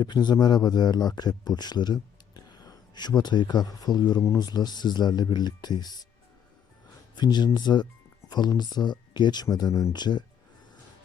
Hepinize merhaba değerli akrep burçları. Şubat ayı kahve falı yorumunuzla sizlerle birlikteyiz. Fincanınıza, falınıza geçmeden önce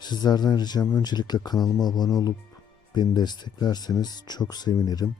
sizlerden ricam öncelikle kanalıma abone olup beni desteklerseniz çok sevinirim.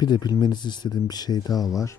Bir de bilmenizi istediğim bir şey daha var.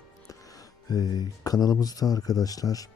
Ee, kanalımızda arkadaşlar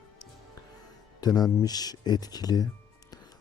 denenmiş etkili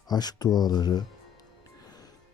aşk duaları,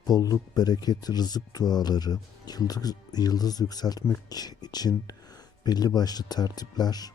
bolluk, bereket, rızık duaları, yıldız, yıldız yükseltmek için belli başlı tertipler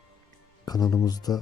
kanalımızda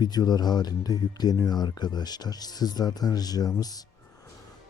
videolar halinde yükleniyor arkadaşlar. Sizlerden ricamız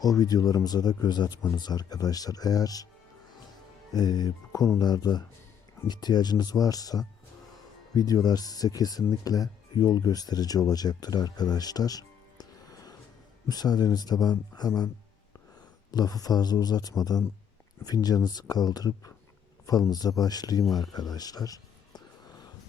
o videolarımıza da göz atmanız arkadaşlar. Eğer e, bu konularda ihtiyacınız varsa videolar size kesinlikle yol gösterici olacaktır arkadaşlar. Müsaadenizle ben hemen lafı fazla uzatmadan fincanınızı kaldırıp falınıza başlayayım arkadaşlar.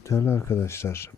Değerli arkadaşlar,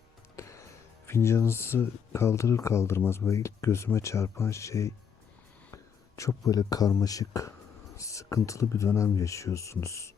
fincanınızı kaldırır kaldırmaz böyle ilk gözüme çarpan şey çok böyle karmaşık, sıkıntılı bir dönem yaşıyorsunuz.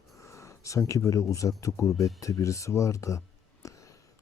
Sanki böyle uzakta gurbette birisi var da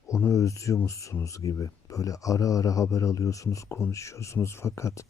onu özlüyormuşsunuz gibi. Böyle ara ara haber alıyorsunuz, konuşuyorsunuz fakat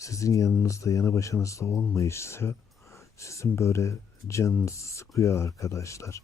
sizin yanınızda, yanı başınızda olmayışsa sizin böyle canınızı sıkıyor arkadaşlar.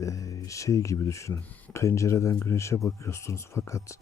Ee, şey gibi düşünün. Pencereden güneşe bakıyorsunuz fakat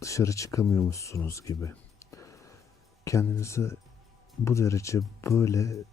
dışarı çıkamıyormuşsunuz gibi. Kendinizi bu derece böyle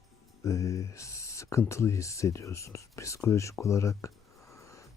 e, sıkıntılı hissediyorsunuz. Psikolojik olarak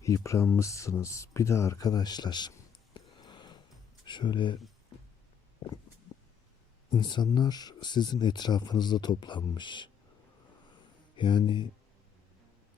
yıpranmışsınız. Bir de arkadaşlar şöyle insanlar sizin etrafınızda toplanmış. Yani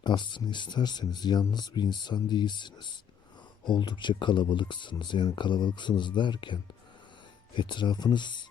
aslında isterseniz yalnız bir insan değilsiniz. Oldukça kalabalıksınız. Yani kalabalıksınız derken etrafınız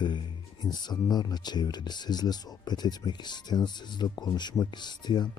e, insanlarla çevrili. Sizle sohbet etmek isteyen, sizle konuşmak isteyen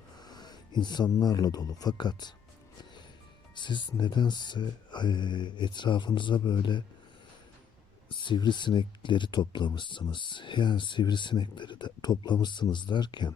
insanlarla dolu. Fakat siz nedense e, etrafınıza böyle sivrisinekleri toplamışsınız. Yani sivrisinekleri de toplamışsınız derken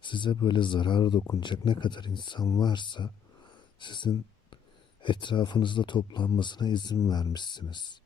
size böyle zararı dokunacak ne kadar insan varsa sizin etrafınızda toplanmasına izin vermişsiniz.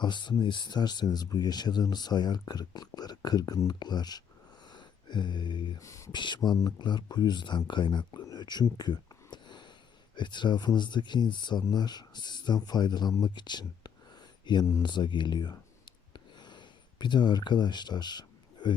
Aslında isterseniz bu yaşadığınız hayal kırıklıkları, kırgınlıklar, pişmanlıklar bu yüzden kaynaklanıyor. Çünkü etrafınızdaki insanlar sizden faydalanmak için yanınıza geliyor. Bir de arkadaşlar e,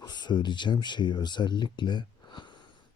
bu söyleyeceğim şeyi özellikle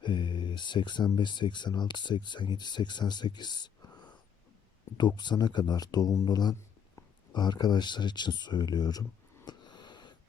e, 85, 86, 87, 88, 90'a kadar doğumlu olan arkadaşlar için söylüyorum.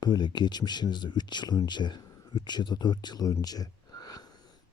Böyle geçmişinizde 3 yıl önce, 3 ya da 4 yıl önce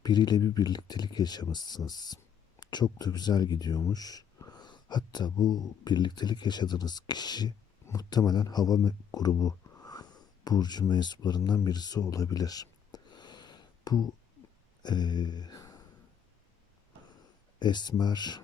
biriyle bir birliktelik yaşamışsınız. Çok da güzel gidiyormuş. Hatta bu birliktelik yaşadığınız kişi muhtemelen hava grubu burcu mensuplarından birisi olabilir. Bu eee, esmer,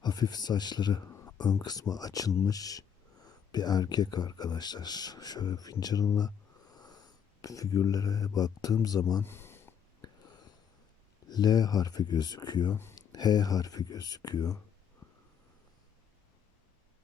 hafif saçları ön kısmı açılmış bir erkek arkadaşlar. Şöyle fincanına figürlere baktığım zaman L harfi gözüküyor. H harfi gözüküyor.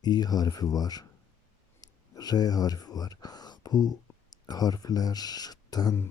İ harfi var. R harfi var. Bu harflerden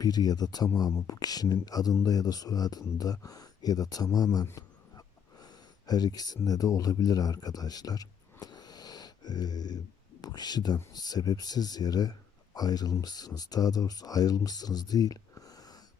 biri ya da tamamı bu kişinin adında ya da soyadında ya da tamamen her ikisinde de olabilir arkadaşlar. Ee, bu kişiden sebepsiz yere ayrılmışsınız. Daha doğrusu ayrılmışsınız değil.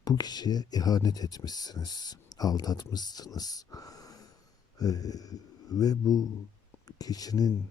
Bu kişiye ihanet etmişsiniz. Aldatmışsınız. Ee, ve bu kişinin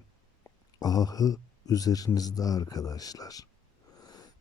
ahı üzerinizde arkadaşlar.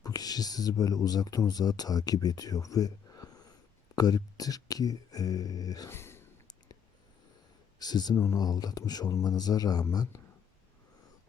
Bu kişi sizi böyle uzaktan uzağa takip ediyor ve gariptir ki eee, sizin onu aldatmış olmanıza rağmen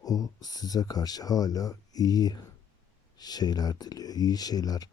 o size karşı hala iyi şeyler diliyor, iyi şeyler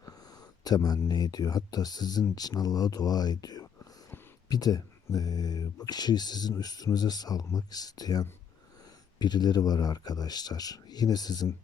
temenni ediyor. Hatta sizin için Allah'a dua ediyor. Bir de eee, bu kişiyi sizin üstünüze salmak isteyen birileri var arkadaşlar. Yine sizin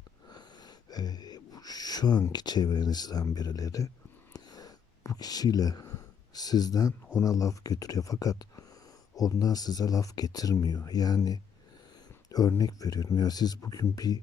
e, şu anki çevrenizden birileri bu kişiyle sizden ona laf götürüyor fakat ondan size laf getirmiyor. Yani örnek veriyorum ya siz bugün bir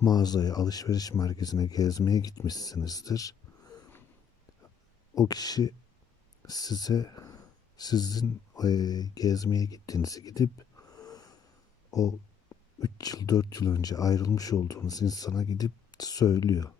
mağazaya, alışveriş merkezine gezmeye gitmişsinizdir. O kişi size sizin e, gezmeye gittiğinizi gidip o 3 yıl 4 yıl önce ayrılmış olduğunuz insana gidip söylüyor.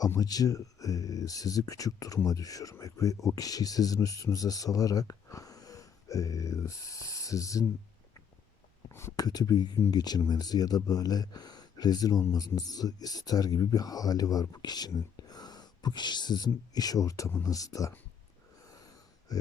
Amacı e, sizi küçük duruma düşürmek ve o kişiyi sizin üstünüze salarak e, sizin kötü bir gün geçirmenizi ya da böyle rezil olmanızı ister gibi bir hali var bu kişinin. Bu kişi sizin iş ortamınızda. Ee,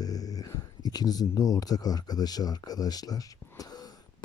ikinizin de ortak arkadaşı arkadaşlar.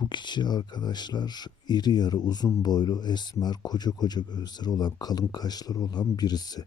Bu kişi arkadaşlar iri yarı uzun boylu esmer koca koca gözleri olan kalın kaşları olan birisi.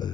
Ee,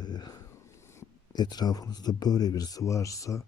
etrafınızda böyle birisi varsa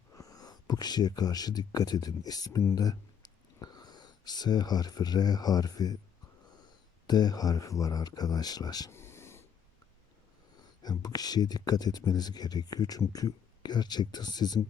bu kişiye karşı dikkat edin. İsminde S harfi, R harfi, D harfi var arkadaşlar. Yani bu kişiye dikkat etmeniz gerekiyor. Çünkü gerçekten sizin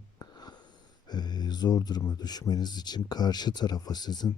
e, zor duruma düşmeniz için karşı tarafa sizin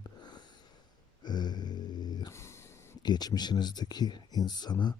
e, geçmişinizdeki insana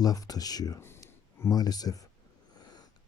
laf taşıyor. Maalesef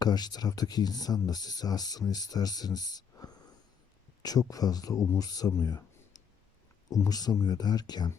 karşı taraftaki insan da sizi aslında isterseniz çok fazla umursamıyor. Umursamıyor derken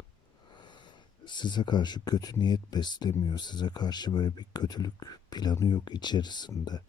size karşı kötü niyet beslemiyor. Size karşı böyle bir kötülük planı yok içerisinde.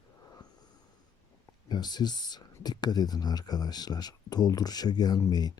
Ya siz dikkat edin arkadaşlar. Dolduruşa gelmeyin.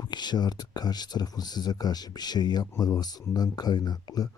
Bu kişi artık karşı tarafın size karşı bir şey yapmamasından kaynaklı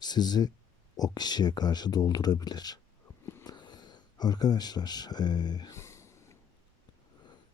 sizi o kişiye karşı doldurabilir. Arkadaşlar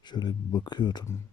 şöyle bir bakıyorum.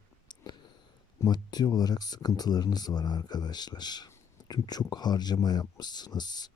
Maddi olarak sıkıntılarınız var arkadaşlar. Çünkü çok harcama yapmışsınız.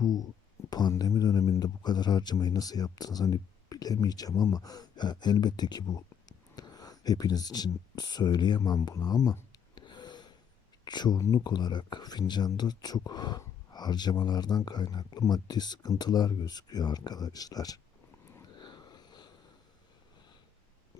Bu pandemi döneminde bu kadar harcamayı nasıl yaptınız hani bilemeyeceğim ama ya elbette ki bu hepiniz için söyleyemem bunu ama çoğunluk olarak fincanda çok harcamalardan kaynaklı maddi sıkıntılar gözüküyor arkadaşlar.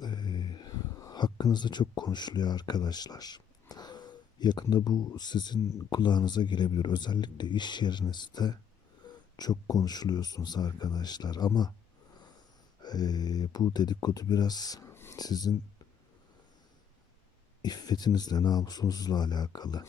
Ee, hakkınızda çok konuşuluyor arkadaşlar. Yakında bu sizin kulağınıza gelebilir. Özellikle iş yerinizde çok konuşuluyorsunuz arkadaşlar. Ama eee, bu dedikodu biraz sizin iffetinizle, namusunuzla alakalı.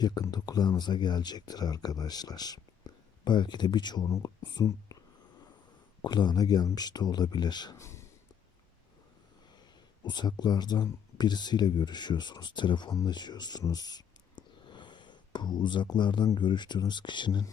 Yakında kulağınıza gelecektir arkadaşlar. Belki de birçoğunuzun kulağına gelmiş de olabilir. Uzaklardan birisiyle görüşüyorsunuz, telefonlaşıyorsunuz. Bu uzaklardan görüştüğünüz kişinin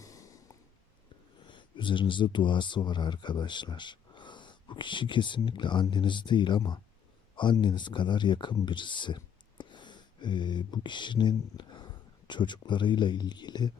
üzerinizde duası var arkadaşlar. Bu kişi kesinlikle anneniz değil ama anneniz kadar yakın birisi. Ee, bu kişinin çocuklarıyla ilgili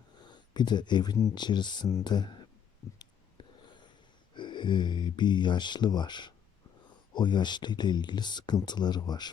bir de evin içerisinde e, bir yaşlı var. O yaşlı ile ilgili sıkıntıları var.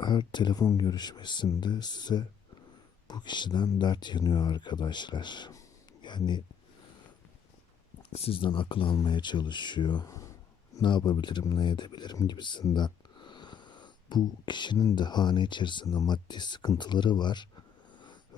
Her telefon görüşmesinde size bu kişiden dert yanıyor arkadaşlar. Yani sizden akıl almaya çalışıyor. Ne yapabilirim, ne edebilirim gibisinden. Bu kişinin de hane içerisinde maddi sıkıntıları var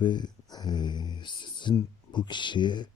ve eee, sizin bu kişiye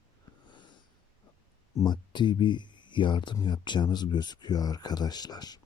maddi bir yardım yapacağınız gözüküyor arkadaşlar.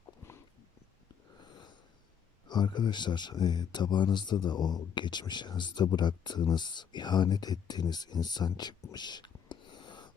Arkadaşlar e, tabağınızda da o geçmişinizde bıraktığınız, ihanet ettiğiniz insan çıkmış.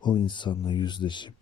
O insanla yüzleşip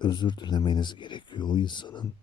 özür dilemeniz gerekiyor. O insanın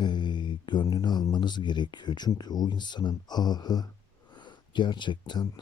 e, gönlünü almanız gerekiyor. Çünkü o insanın ahı gerçekten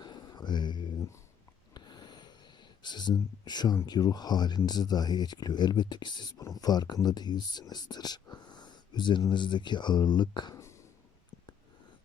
e, sizin şu anki ruh halinizi dahi etkiliyor. Elbette ki siz bunun farkında değilsinizdir. Üzerinizdeki ağırlık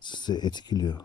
sizi etkiliyor.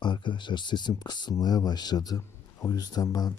Arkadaşlar sesim kısılmaya başladı. O yüzden ben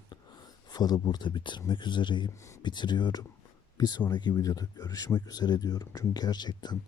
falı burada bitirmek üzereyim. Bitiriyorum. Bir sonraki videoda görüşmek üzere diyorum. Çünkü gerçekten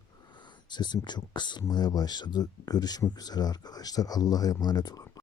Sesim çok kısılmaya başladı. Görüşmek üzere arkadaşlar. Allah'a emanet olun.